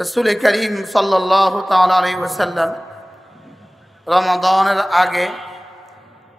রসুল করিম সাল্লাহ তালি ওসাল্লাম রমাদানের আগে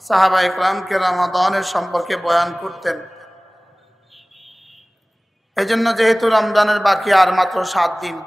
সাহাবা ইকরামকে রমাদানের সম্পর্কে বয়ান করতেন। এজন্য যেহেতু রমজানের বাকি আর মাত্র সাত দিন,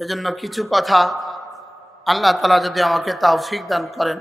এজন্য কিছু কথা আল্লাহ তালা যদি আমাকে তাওফিক দান করেন,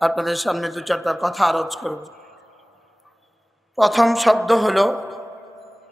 আপনাদের সামনে দু চারটা কথা আরজ করব। প্রথম শব্দ হলো,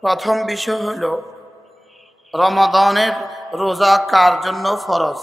প্রথম বিষয় হলো রমাদানের রোজা কার জন্য ফরজ?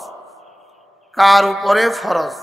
কার উপরে ফরজ?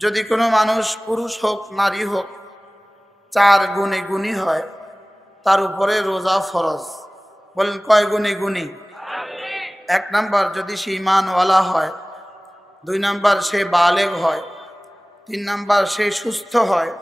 যদি কোনো মানুষ পুরুষ হোক, নারী হোক, চার গুণে গুণী হয়, তার উপরে রোজা ফরজ। বলেন, কয় গুণে গুণী? এক নাম্বার, যদি সে ইমানওয়ালা হয়, দুই নাম্বার, সে বালেগ হয়, তিন নাম্বার, সে সুস্থ হয়,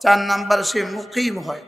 চার নাম্বার, সে মুকিম হয়।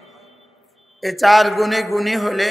এই চার গুণে গুণী হলে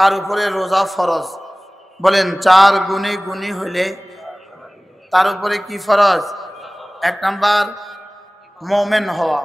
তার উপরে রোজা ফরজ। বলেন, চার গুণে গুণী হলে তার উপরে কি ফরজ? এক নাম্বার, মোমেন হওয়া।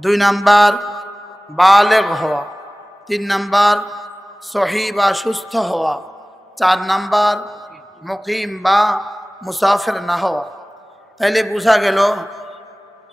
দুই নাম্বার, বালেগ হওয়া। তিন নাম্বার, সহি বা সুস্থ হওয়া। চার নাম্বার, মুকিম বা মুসাফের না হওয়া। তাইলে বোঝা গেল,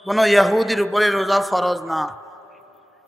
কোনো ইয়াহুদির উপরে রোজা ফরজ না,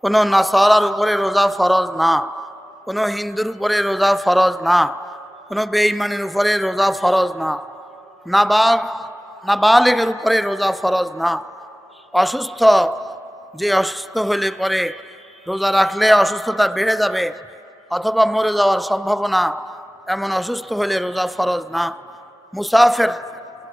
কোনো নাসারার উপরে রোজা ফরজ না। কোনো হিন্দুর উপরে রোজা ফরজ না, কোনো বেঈমানের উপরে রোজা ফরজ না নাবাগ নাবালেগের উপরে রোজা ফরজ না। অসুস্থ, যে অসুস্থ হলে পরে রোজা রাখলে অসুস্থতা বেড়ে যাবে অথবা মরে যাওয়ার সম্ভাবনা, এমন অসুস্থ হলে রোজা ফরজ না। মুসাফের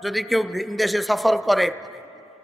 যদি কেউ দেশে সফর করে,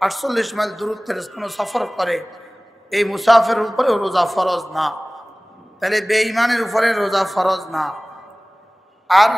আটচল্লিশ মাইল দূরত্বের কোনো সফর করে, এই মুসাফের উপরেও রোজা ফরজ না। তাহলে বেঈমানের উপরে রোজা ফরজ না। আর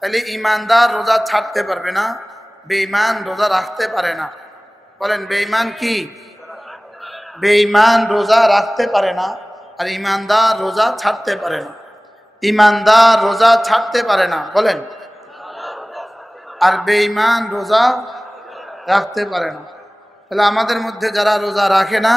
তাহলে ইমানদার রোজা ছাড়তে পারবে না, বেঈমান রোজা রাখতে পারে না। বলেন, বেঈমান কি? বেঈমান রোজা রাখতে পারে না আর ইমানদার রোজা ছাড়তে পারে না। ইমানদার রোজা ছাড়তে পারে না, বলেন। আর বেঈমান রোজা রাখতে পারে না। তাহলে আমাদের মধ্যে যারা রোজা রাখে না,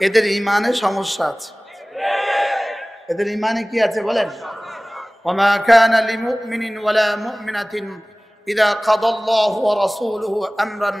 এদের ইমানে সমস্যা আছে। এদের ইমানে কি আছে বলেন وما كان لمؤمن ولا مؤمنة إذا قضى الله ورسوله أمرا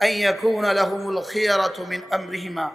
أن يكون لهم الخيرة من أمرهما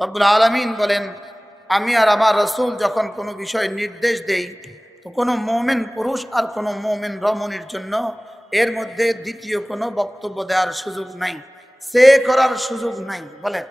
رب العالمين বলেন আমি আর আমার রসুল যখন কোনো বিষয় নির্দেশ দেই তো কোনো মোমেন পুরুষ আর কোনো মোমেন রমণীর জন্য এর মধ্যে দ্বিতীয় কোনো বক্তব্য দেওয়ার সুযোগ নাই সে করার সুযোগ নাই বলেন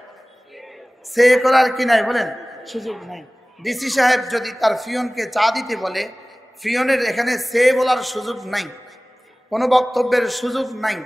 সে করার কি নাই বলেন সুযোগ নাই ডিসি সাহেব যদি তার ফিয়নকে চা দিতে বলে, ফিয়নের এখানে সে বলার সুযোগ নাই, কোনো বক্তব্যের সুযোগ নাই।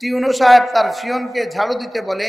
টিউনো সাহেব তার ফিয়নকে ঝাড়ু দিতে বলে,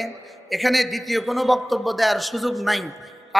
এখানে দ্বিতীয় কোনো বক্তব্য দেওয়ার সুযোগ নাই।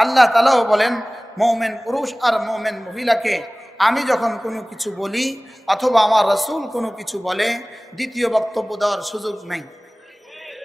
আল্লাহ তালাও বলেন, মৌমেন পুরুষ আর মৌমেন মহিলাকে আমি যখন কোনো কিছু বলি অথবা আমার রসুল কোনো কিছু বলে, দ্বিতীয় বক্তব্য দেওয়ার সুযোগ নাই।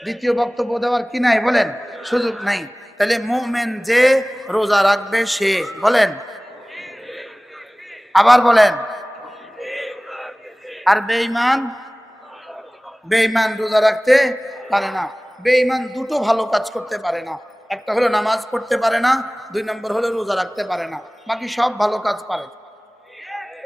দ্বিতীয় বক্তব্য দেওয়ার কি নাই বলেন? সুযোগ নাই। তাহলে মোমেন যে রোজা রাখবে সে বলেন। আবার বলেন। আর বেঈমান বেঈমান রোজা রাখতে পারে না। বেঈমান দুটো ভালো কাজ করতে পারে না। একটা হলো নামাজ পড়তে পারে না দুই নম্বর হলো রোজা রাখতে পারে না। বাকি সব ভালো কাজ পারে।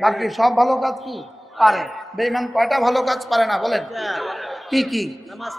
বাকি সব ভালো কাজ কি? পারে। বেঈমান কয়টা ভালো কাজ পারে না বলেন। কি কি? নামাজ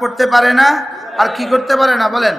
পড়তে পারে না আর কি করতে পারে না? বলেন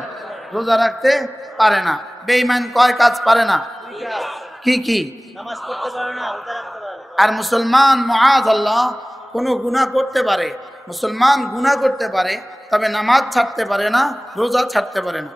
রোজা রাখতে পারে না বেঈমান কয় কাজ পারে না? কি কি? আর মুসলমান মহাজ আল্লাহ কোনো গুণা করতে পারে মুসলমান গুণা করতে পারে তবে নামাজ ছাড়তে পারে না রোজা ছাড়তে পারে না।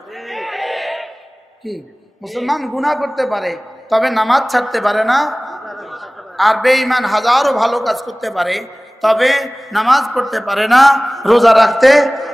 কি? মুসলমান গুণা করতে পারে তবে নামাজ ছাড়তে পারে না আর বেঈমান হাজারো ভালো কাজ করতে পারে, তবে নামাজ পড়তে পারে না, রোজা রাখতে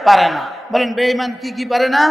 পারে না। বলেন, বেঈমান কি কি পারে না?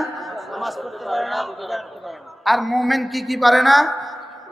আর মোমেন কি কি পারে না?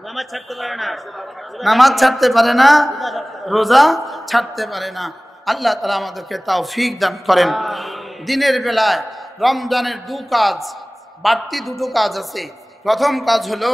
নামাজ ছাড়তে পারে না নামাজ ছাড়তে পারে না রোজা ছাড়তে পারে না। আল্লাহ তালা আমাদেরকে তাও ফিক দান করেন। দিনের বেলায় রমজানের দু কাজ, বাড়তি দুটো কাজ আছে। প্রথম কাজ হলো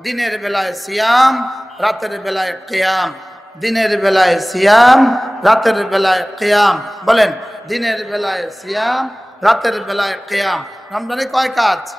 দিনের বেলায় সিয়াম, রাতের বেলায় কেয়াম। দিনের বেলায় সিয়াম, রাতের বেলায় কেয়াম। বলেন, দিনের বেলায় সিয়াম, রাতের বেলায় কেয়াম। রমজানে কয় কাজ?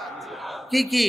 কি কি?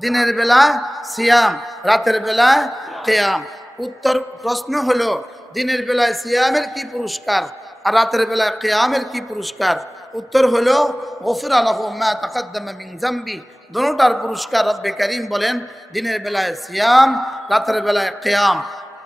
দিনের বেলায় সিয়াম, রাতের বেলায় কেয়াম। উত্তর প্রশ্ন হলো, দিনের বেলায় সিয়ামের কি পুরস্কার? আর রাতের বেলায় কেয়ামের কি পুরস্কার? উত্তর হলো, গফুর আলহ মা তাকাদ্দামা মিন জাম্বি। দোনোটার পুরস্কার রব্বে করিম বলেন, দিনের বেলায় সিয়াম, রাতের বেলায় কেয়াম।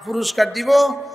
পুরস্কার দিব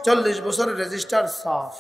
চল্লিশ বছরের রেজিস্টার সাফ।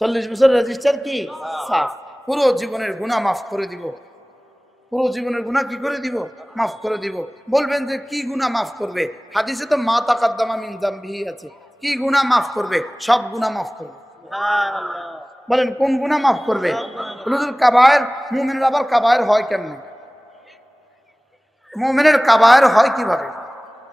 চল্লিশ বছর রেজিস্টার কি? সাফ। পুরো জীবনের গুণা মাফ করে দিব। পুরো জীবনের গুণা কি করে দিব? মাফ করে দিব। বলবেন যে কি গুণা মাফ করবে? হাদিসে তো মা তাকাদ্দামা মিন জাম্বিহি আছে। কি গুণা মাফ করবে? সব গুণা মাফ করবে। বলেন কোন গুণা মাফ করবে? হুজুর কাবায়ের মুমিনের আবার কাবায়ের হয় কেমনে? মোমেনের কাবায়ের হয় কীভাবে?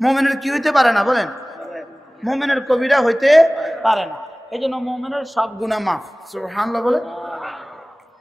মোমেনের কি হইতে পারে না বলেন? মোমেনের কবিরা হইতে পারে না। এই জন্য মোমেনের সব গুণা মাফ। সুবহানাল্লাহ বলে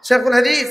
শেখুল হাদিস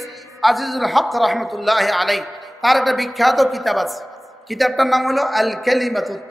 আজিজুল হক রহমতুল্লাহ আলাই তার একটা বিখ্যাত কিতাব আছে। কিতাবটার নাম হলো আল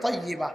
তাইয়্যিবা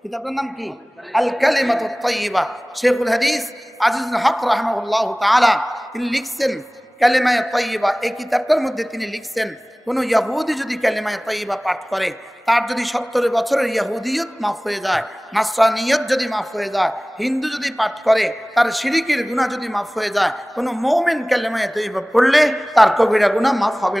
কিতাবটার নাম কি? আল কালিমাতুত তাইয়্যিবা শেখুল হাদিস আজিজুল হক রহমাহুল্লাহ তাআলা তিনি লিখছেন কালিমায়ে তাইয়্যিবা এই কিতাবটার মধ্যে তিনি লিখছেন কোনো ইয়াহুদি যদি কালিমায়ে তাইয়্যিবা পাঠ করে তার যদি সত্তর বছরের ইয়াহুদিয়ত মাফ হয়ে যায় নাসরানিয়ত যদি মাফ হয়ে যায় হিন্দু যদি পাঠ করে তার শিরিকের গুণা যদি মাফ হয়ে যায় কোনো মৌমিন কালেমায় তৈবা পড়লে তার কবিরা গুণা মাফ হবে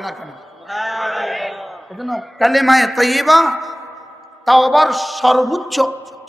না কেন? এজন্য কালেমায় তৈবা তাও আবার সর্বোচ্চ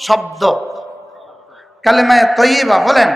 শব্দ। কালেমায় তৈবা বলেন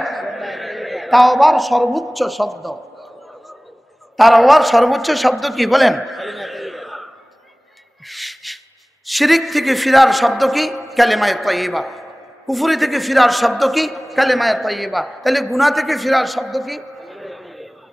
তাও আবার সর্বোচ্চ শব্দ। তার আবার সর্বোচ্চ শব্দ কি বলেন? শিরিক থেকে ফিরার শব্দ কি? কালেমায় তৈবা কুফুরি থেকে ফিরার শব্দ কি? কালেমায় তৈবা তাহলে গুনা থেকে ফিরার শব্দ কি?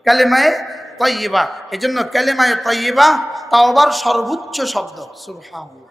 কালেমায় তৈবা এই জন্য কালেমায় তৈবা তাওবার সর্বোচ্চ শব্দ। সুবহানাল্লাহ।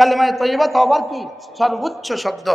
কালেমায় তৈবা তাওবার কি? সর্বোচ্চ শব্দ।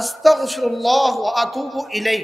আস্তাগফিরুল্লাহ ওয়া আতুবু ইলাই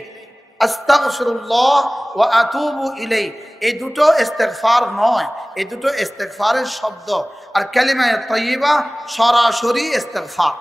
আস্তাগফিরুল্লাহ ওয়া আতুবু ইলাই এই দুটো ইস্তেগফার নয়, এই দুটো ইস্তেগফারের শব্দ। আর কালিমায়ে তৈবা সরাসরি ইস্তেগফার।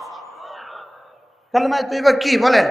কালেমায় তৈবা কি বলেন?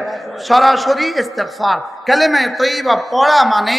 সরাসরি ইস্তেগফার। কালেমায় তৈবা পড়া মানে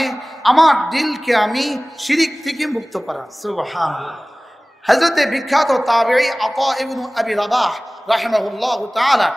আমার দিলকে আমি শিরিক থেকে মুক্ত করা। সুবহানাল্লাহ। হযরতে বিখ্যাত তাবেঈ আতা ইবনে আবি রাবাহ রাহিমাহুল্লাহু তাআলা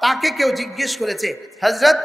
তাকে কেউ জিজ্ঞেস করেছে হযরত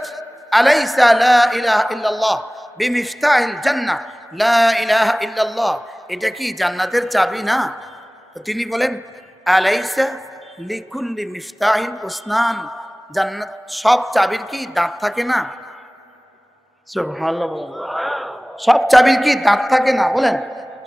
আলাইসা লা ইলাহা ইল্লাল্লাহ বিমিফতাহিল জান্নাহ? লা ইলাহা ইল্লাল্লাহ। এটা কি জান্নাতের চাবি না? তো তিনি বলেন আলাইসা লিকুল্লি মিফতাহিল উসনান। জান্নাত সব চাবির কি দাঁত থাকে না। সব চাবির কি দাঁত থাকে না? বলেন।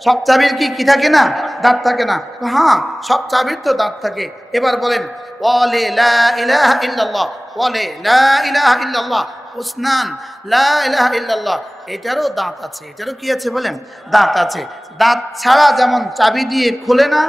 সব চাবির কি কি থাকে না? দাঁত থাকে না। হ্যাঁ সব চাবির তো দাঁত থাকে। এবার বলেন, ওয়ালে লা ইলাহা ইল্লাল্লাহ, ওয়ালে লা ইলাহা ইল্লাল্লাহ, উসনান, লা ইলাহা ইল্লাল্লাহ, এটারও দাঁত আছে। এটারও কি আছে বলেন? দাঁত আছে। দাঁত ছাড়া যেমন চাবি দিয়ে খোলে না,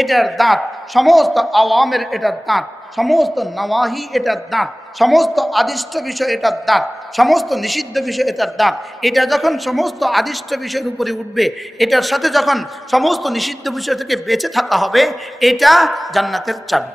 এটার দাঁত, সমস্ত আওয়ামের এটার দাঁত। সমস্ত নওয়াহি এটার দাঁত, সমস্ত আদিষ্ট বিষয় এটার দাঁত, সমস্ত নিষিদ্ধ বিষয় এটার দাঁত। এটা যখন সমস্ত আদিষ্ট বিষয়ের উপরে উঠবে, এটার সাথে যখন সমস্ত নিষিদ্ধ বিষয় থেকে বেঁচে থাকা হবে, এটা জান্নাতের চাবি।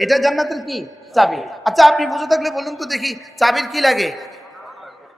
এটা জান্নাতের কি? চাবি। আচ্ছা আপনি বুঝে থাকলে বলুন তো দেখি, চাবির কি লাগে?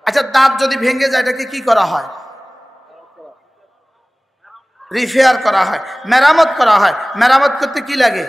আচ্ছা দাঁত যদি ভেঙে যায়, এটাকে কি করা হয়? রিপেয়ার করা হয়, মেরামত করা হয়। মেরামত করতে কি লাগে?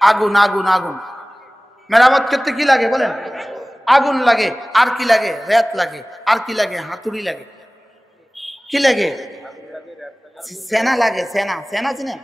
আগুন আগুন আগুন। মেরামত করতে কি লাগে বলেন? আগুন লাগে, আর কি লাগে? রেত লাগে, আর কি লাগে? হাতুড়ি লাগে। কি লাগে? সেনা লাগে, সেনা। সেনা চিনেন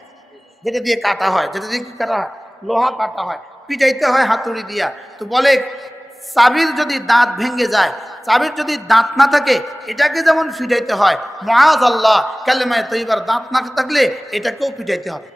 যেটা দিয়ে কাটা হয়, যেটা দিয়ে কি কাটা হয়? লোহা কাটা হয়। পিটাইতে হয় হাতুড়ি দিয়া। তো বলে, চাবির যদি দাঁত ভেঙে যায়, চাবির যদি দাঁত না থাকে, এটাকে যেমন ফিটাইতে হয়, মহাজ আল্লাহ, কালেমায় তৈবার দাঁত না থাকলে এটাকেও পিটাইতে হবে।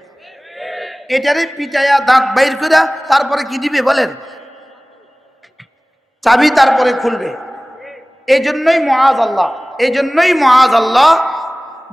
এটারে পিটাইয়া দাঁত বাইর করে তারপরে কি দিবে বলেন? চাবি তারপরে খুলবে। এই জন্যই মহাজ আল্লাহ এই জন্যই মহাজ আল্লাহ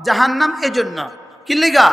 জাহান্নাম এই জন্য কি লিগা?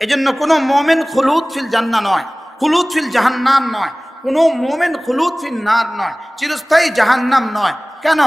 এই জন্য কোনো মোমেন খুলুদ ফিল জান্না নয়, খুলুদ ফিল জাহান্নাম নয়, কোনো মোমেন খুলুদ ফিল নার নয়, চিরস্থায়ী জাহান্নাম নয়। কেন?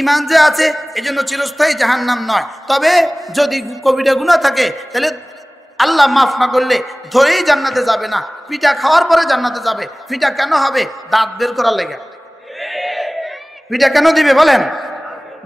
ইমান যে আছে এই জন্য চিরস্থায়ী জাহান্নাম নয়। তবে যদি কবিরা গুণা থাকে, তাহলে আল্লাহ মাফ না করলে ধরেই জান্নাতে যাবে না। পিঠা খাওয়ার পরে জান্নাতে যাবে। পিঠা কেন হবে? দাঁত বের করার লেগে। পিঠা কেন দিবে বলেন?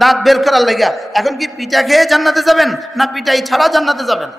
দাঁত বের করার লাগিয়া এখন কি পিঠা খেয়ে জান্নাতে যাবেন না পিঠাই ছাড়া জান্নাতে যাবেন?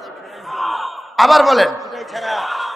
আবার বলেন,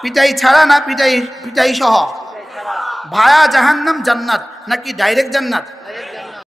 পিঠাই ছাড়া না পিঠাই পিঠাই সহ? ভায়া জাহান্নাম জান্নাত নাকি ডাইরেক্ট জান্নাত?